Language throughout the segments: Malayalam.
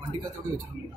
വണ്ടിക്കകത്തോട്ട് വെച്ചിട്ടുണ്ട്.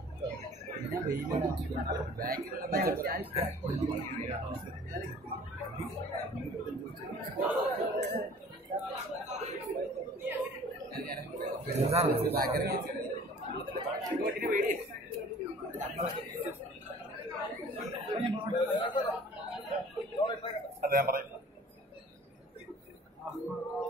അതെ പറയാം.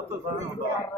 notas lá não dá.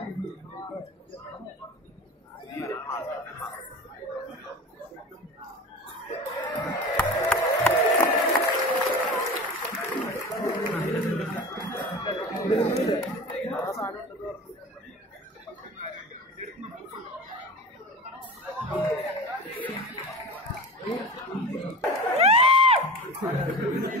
Thank you.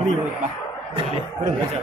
우리 여기 봐. 그런 거죠.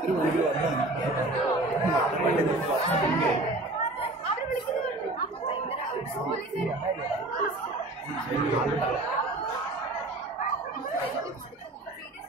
그리고 우리 왔는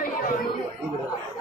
可以可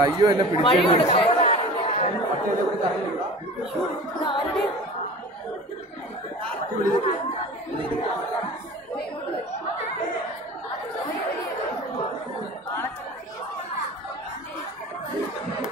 അയ്യോ എന്നെ പിടിച്ചു Thank you.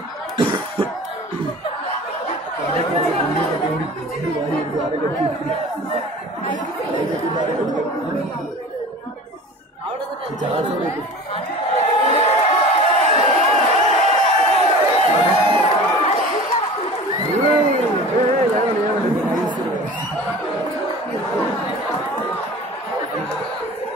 चार सौ रुपये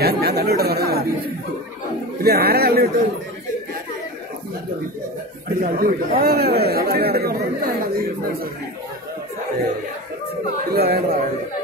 ഞാൻ ഞാൻ തള്ളി വിട്ടത് പറഞ്ഞത് പിന്നെ ആരാ തള്ളി വിട്ടത് ആ, അതെ, അതെ, അതെ, അതെ, അതെ. ഇല്ല വേണ്ട വേണ്ട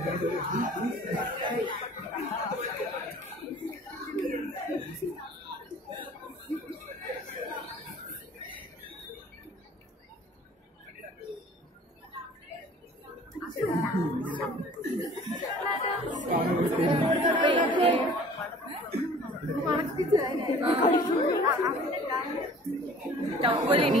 ടൗണിൽ ഇനി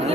ഇനി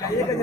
കയ്യൊക്കെ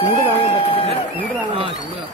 정글을 하는 것 같아. 정글을 하는 것 같아.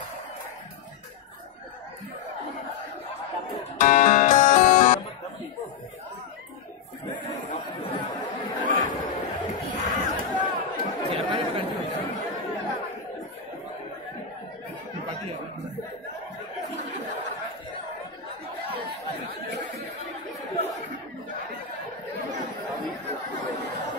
屌。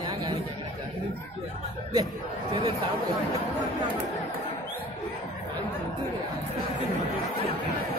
Yeah, I got it. 对，现在打不. 네,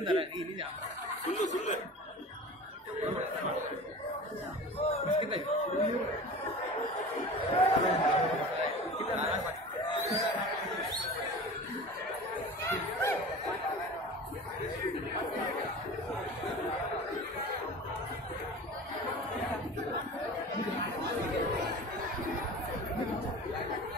ಇಂದ ನೀನು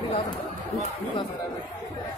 你拿着你拿着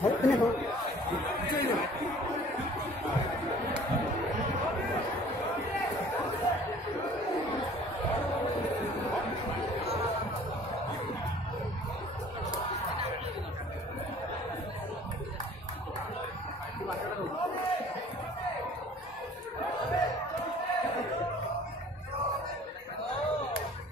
好你好你你这个